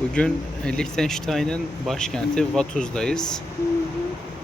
Bugün Liechtenstein'ın başkenti Vaduz'dayız.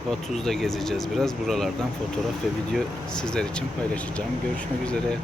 Vaduz'da gezeceğiz biraz. Buralardan fotoğraf ve video sizler için paylaşacağım. Görüşmek üzere.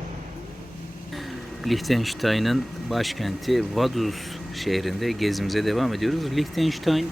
Liechtenstein'ın başkenti Vaduz şehrinde gezimize devam ediyoruz. Liechtenstein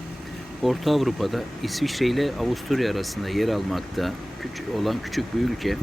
Orta Avrupa'da İsviçre ile Avusturya arasında yer almakta küçük olan küçük bir ülke.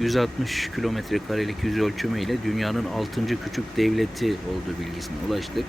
160 kilometre karelik yüz ölçümü ile dünyanın 6. küçük devleti olduğu bilgisine ulaştık.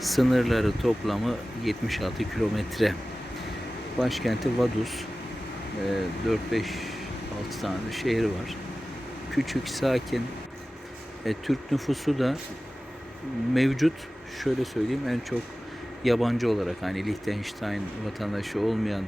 Sınırları toplamı 76 kilometre. Başkenti Vaduz. Ee, 4-5-6 tane de şehri var. Küçük, sakin. E, Türk nüfusu da mevcut. Şöyle söyleyeyim en çok yabancı olarak hani Liechtenstein vatandaşı olmayan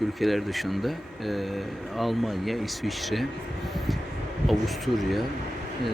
ülkeler dışında e, Almanya, İsviçre, Avusturya, e,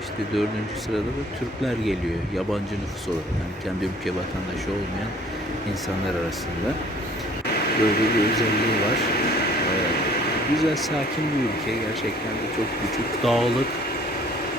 işte dördüncü sırada da Türkler geliyor yabancı nüfus olarak. Yani kendi ülke vatandaşı olmayan insanlar arasında. Böyle bir özelliği var. E, güzel, sakin bir ülke. Gerçekten de çok küçük, dağlık,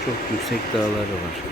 çok yüksek dağları var.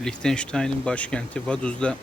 Liechtenstein'in başkenti Vaduz'da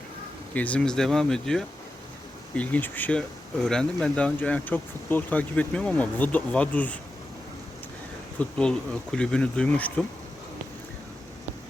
gezimiz devam ediyor. İlginç bir şey öğrendim. Ben daha önce yani çok futbol takip etmiyorum ama Vad- Vaduz futbol e, kulübünü duymuştum.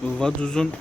Vaduz'un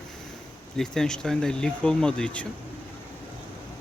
Liechtenstein'de lig olmadığı için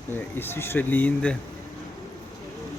e, İsviçre liginde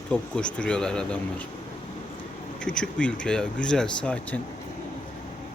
top koşturuyorlar adamlar. Küçük bir ülke ya, güzel, sakin.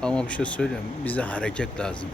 Ama bir şey söyleyeyim, bize hareket lazım.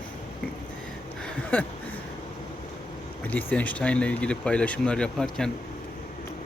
Liechtenstein ile ilgili paylaşımlar yaparken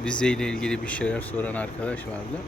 vize ile ilgili bir şeyler soran arkadaş vardı.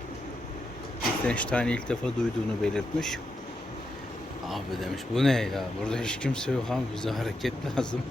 Liechtenstein'i ilk defa duyduğunu belirtmiş. Abi demiş bu ne ya burada hiç kimse yok abi bize hareket lazım.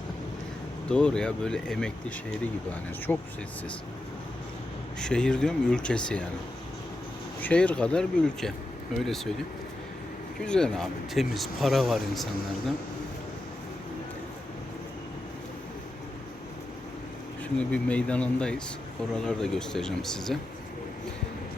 Doğru ya böyle emekli şehri gibi hani çok sessiz. Şehir diyorum ülkesi yani. Şehir kadar bir ülke öyle söyleyeyim. Güzel abi temiz para var insanlarda. Şimdi bir meydanındayız. Oraları da göstereceğim size.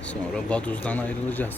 Sonra Vaduz'dan ayrılacağız.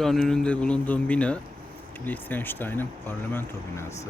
Şu an önünde bulunduğum bina Liechtenstein'in parlamento binası.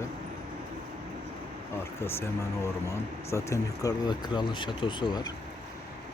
Arkası hemen orman. Zaten yukarıda da kralın şatosu var.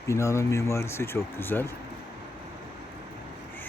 Binanın mimarisi çok güzel.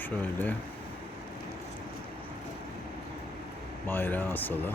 Şöyle bayrağı asalı.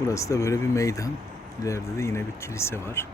Burası da böyle bir meydan. İleride de yine bir kilise var.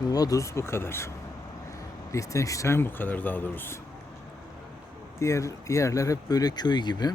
Vaduz bu kadar. Liechtenstein bu kadar daha doğrusu. Diğer yerler hep böyle köy gibi.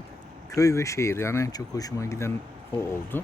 Köy ve şehir. Yani en çok hoşuma giden o oldu.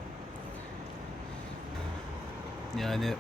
Yani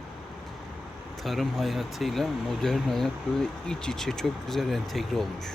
tarım hayatıyla modern hayat böyle iç içe çok güzel entegre olmuş.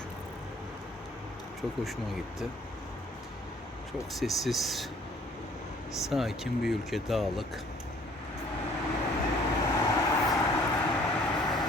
Çok hoşuma gitti. Çok sessiz, sakin bir ülke, dağlık.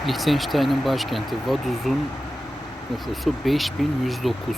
Liechtenstein'in başkenti Vaduz'un nüfusu 5109.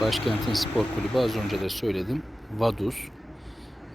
Başkentin spor kulübü az önce de söyledim. Vaduz.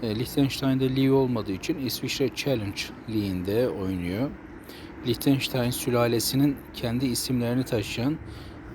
E, Liechtenstein'de lig olmadığı için İsviçre Challenge Ligi'nde oynuyor. Liechtenstein sülalesinin kendi isimlerini taşıyan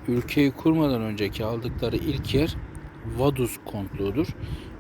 ülkeyi kurmadan önceki aldıkları ilk yer Vaduz Kontluğu'dur.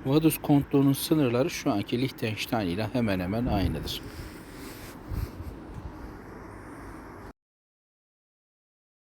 Vaduz Kontluğu'nun sınırları şu anki Liechtenstein ile hemen hemen aynıdır.